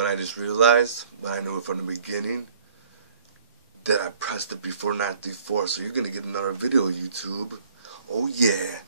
when I just realized, when I knew it from the beginning, that I pressed it before 934. So you're gonna get another video, YouTube. Oh yeah,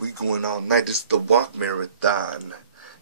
we going all night. This is the walk marathon.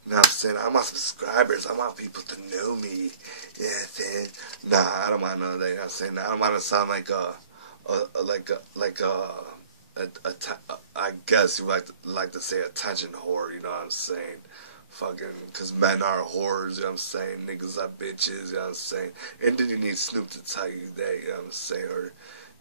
You know what I'm saying? I want subscribers. I want people to know me. Yeah, saying. Nah, I don't want none of that. You know I'm saying? I don't want to sound like a, a, a like a, like a, a, a, a, I guess you like to, like to say attention whore. You know what I'm saying? Fucking, cause men are whores, you know what I'm saying? Niggas are bitches, you know what I'm saying? And then you need Snoop to tell you that, you know what I'm saying? Or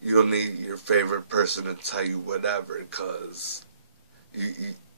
you don't need your favorite person to tell you whatever, cause you,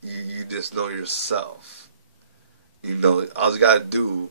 you, you just know yourself. You know, all you gotta do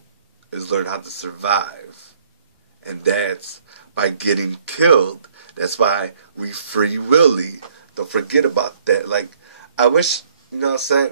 is learn how to survive. And that's by getting killed. That's why we free willy. Don't forget about that. Like, I wish, you know what I'm saying?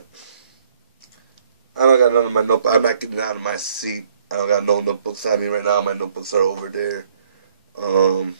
I don't got none of my notebook. I'm not getting out of my seat. I don't got no notebooks on me right now. My notebooks are over there. Um,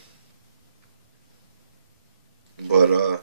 but uh,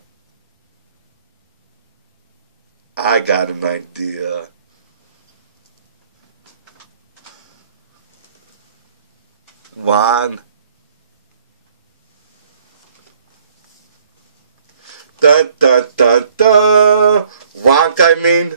I got an idea. Juan. Dun dun dun dun. Wonk, I mean.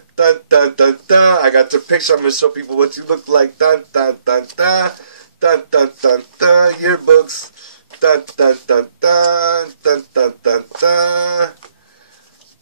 Got your picture. I'm gonna show people what you look like. Dun dun dun dun. Dun dun dun dun. Yearbooks. Dun dun dun dun. Dun dun dun dun.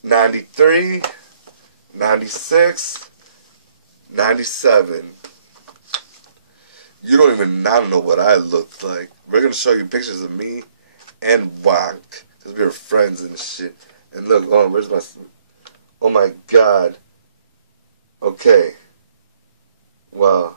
93, 96, 97. You don't even now know what I looked like. We're gonna show you pictures of me and Wonk. Because we were friends and shit. And look, oh, where's my... Oh my god. Okay. Well.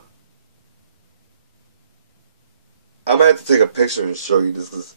I'm gonna have to take a picture and show you this because,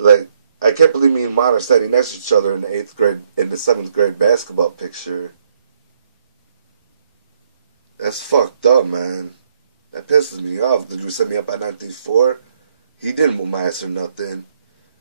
like, I can't believe me and Mon are standing next to each other in the eighth grade, in the seventh grade basketball picture. That's fucked up, man. That pisses me off. Did you set me up at 94? He didn't want my ass or nothing.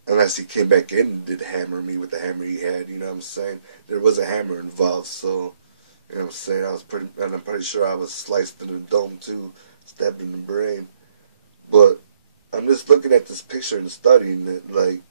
Unless he came back in and did hammer me with the hammer he had, you know what I'm saying? There was a hammer involved, so, you know what I'm saying? I was pretty, and I'm pretty sure I was sliced in the dome too, stabbed in the brain. But, I'm just looking at this picture and studying it, like,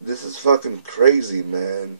this is fucking crazy, man.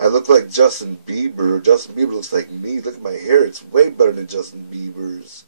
I look like Justin Bieber. Justin Bieber looks like me. Look at my hair. It's way better than Justin Bieber's.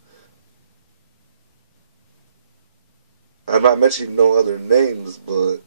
I'm not mentioning no other names, but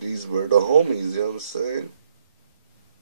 these were the homies, you know what I'm saying?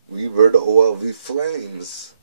We were the OLV Flames.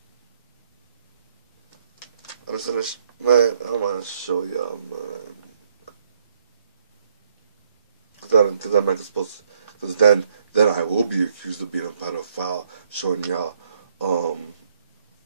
I'm just gonna, man, I want to show y'all, man. Because I'm not supposed because then, then I will be accused of being a pedophile, showing y'all, um,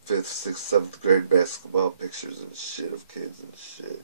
fifth, sixth, seventh grade basketball pictures and shit of kids and shit.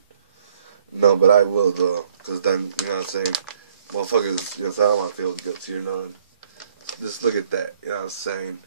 No, but I will though, cause then you know what I'm saying, motherfuckers. You know, so I don't want to feel guilty or nothing. Just look at that. You know what I'm saying?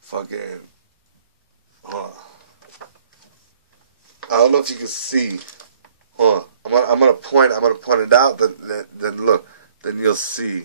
Fucking. Huh. I don't know if you can see. Huh. I'm gonna, I'm gonna point. I'm gonna point it out. Then, then, then look. Then you'll see.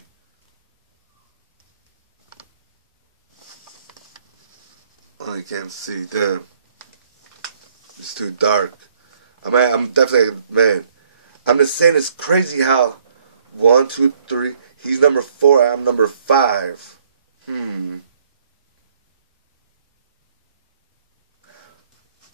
Oh, you can't see. Damn. It's too dark. I mean, I'm definitely man. I'm just saying it's crazy how one, two, three. He's number four. I'm number five. Hmm.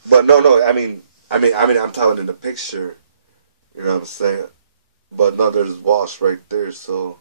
But no, no. I mean, I mean, I mean, I'm talking in the picture. You know what I'm saying? But no, there's Walsh right there. So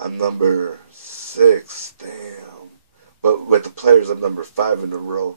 I'm number six. Damn. But with the players, I'm number five in a row.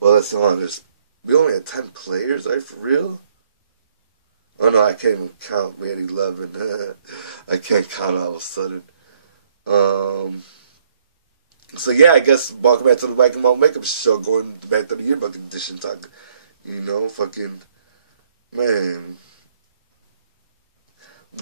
Well, let's see. On, there's we only had 10 players? Are you for real? Oh no, I can't even count. Had 11. I can't count all of a sudden. Um, so yeah, I guess welcome back to the White and Malt Makeup Show, going back to the yearbook edition, talk, you know, fucking, man.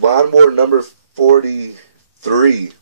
More number 43.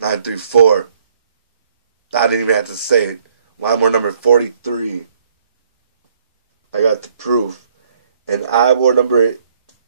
934. I didn't even have to say it. Line wore number 43. I got the proof. And I wore number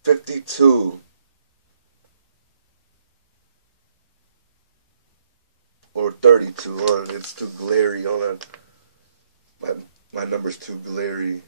52. or 32. Hold on, it's too glary. Hold on. My, my number's too glary.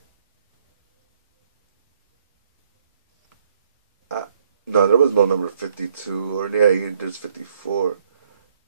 Uh, no, there was no number 52. Or, yeah, there's 54.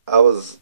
I was,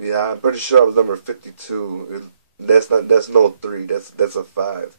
yeah, I'm pretty sure I was number 52. It, that's not, that's no 3. That's, that's a 5.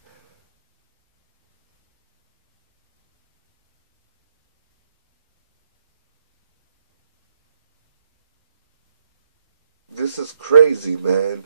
This is crazy, man.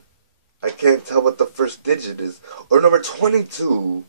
I can't tell what the first digit is. Or number 22.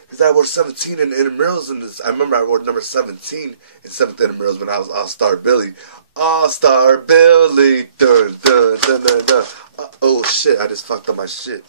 Because I wore 17 in intramurals in this. I remember I wore number 17 in 7th intramurals when I was All Star Billy. All Star Billy. Dun, dun, dun, dun, dun. Uh, oh, shit. I just fucked up my shit.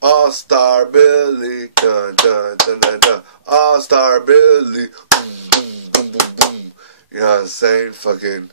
All Star Billy. Dun, dun, dun, dun, dun. All Star Billy. Boom, boom, boom, boom, boom. You know what I'm saying? Fucking.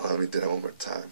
Oh, let me do that one more time.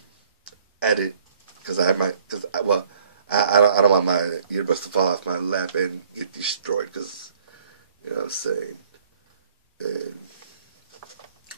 Edit, because I might, because I, well, I, I don't, I don't want my earbuds to fall off my lap and get destroyed, because, you know what I'm saying. And,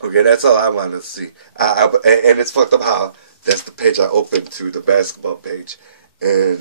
okay, that's all I wanted to see. I, I, and it's fucked up how that's the page I opened to, the basketball page, and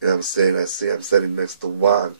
you know what I'm saying. I see I'm sitting next to Wonk,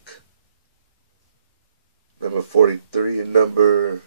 number 43 and number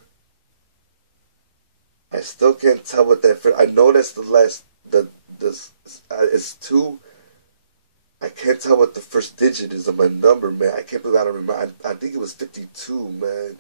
I still can't tell what that. I know that's the last. The this uh, it's two. I can't tell what the first digit is of my number, man. I can't believe I don't remember. I, I think it was fifty-two, man.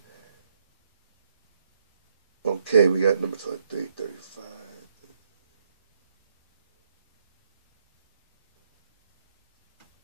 Okay, we got number 23, 35.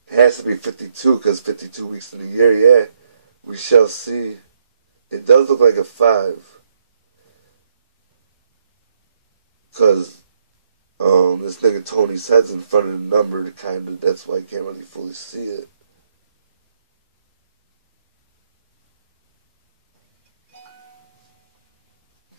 It has to be 52 because 52 weeks in a year, yeah. We shall see. It does look like a 5. Because um, this nigga Tony's head's in front of the number kind of, that's why I can't really fully see it.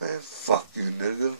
Man, fuck you, nigga.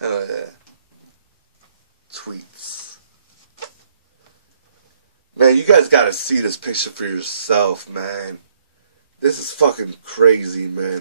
Hell yeah. Tweets. Man, you guys gotta see this picture for yourself, man. This is fucking crazy, man.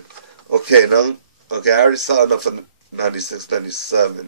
Okay, now, okay, I already saw enough of 96, 97.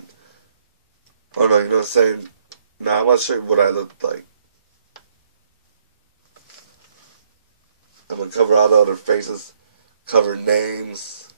Oh no, you know what I'm saying? Now I want to show you what I looked like. I'm gonna cover all the other faces, cover names.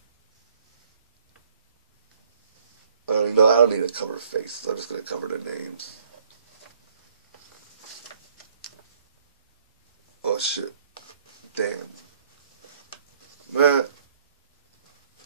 I don't know. I don't need to cover faces. I'm just gonna cover the names. Oh shit! Damn. Man,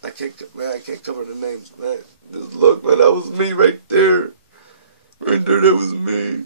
I can't, man, I can't cover the names, man. Just look, man, that was me right there. Right there, that was me.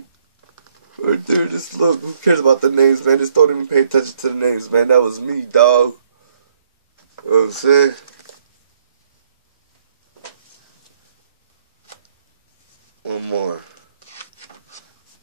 Right there, just look. Who cares about the names, man? Just don't even pay attention to the names, man. That was me, dog. You know what I'm saying? One more.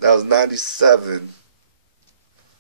That was 97.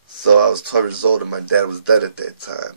So I was 12 years old and my dad was dead at that time.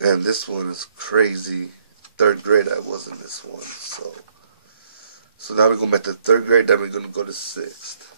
And this one is crazy. Third grade, I was in this one. So, so now we're going back to third grade. Then we're going to go to sixth.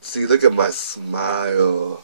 See, look at my smile.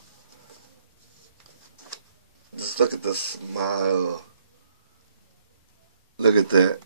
Just look at the smile. Look at that.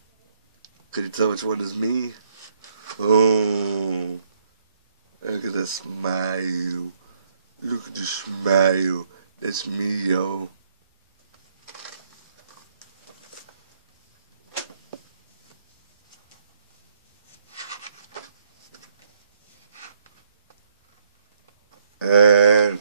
Can you tell which one is me? Oh, look at the smile. Look at the smile. That's me, yo. And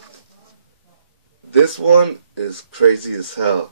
this one is crazy as hell.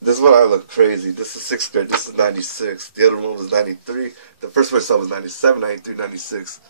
This is one I look crazy. This is sixth grade. This is 96. The other one was 93. The first one I saw was 97, 93, 96.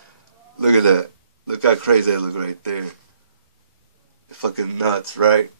Look at that. Look how crazy I look right there. fucking nuts, right?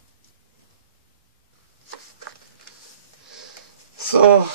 So,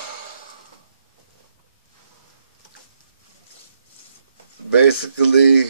basically,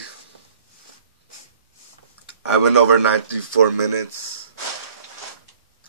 I went over 94 minutes.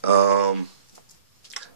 Um,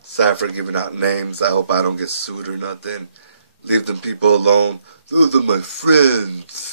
sorry for giving out names. I hope I don't get sued or nothing. Leave them people alone. Those are my friends.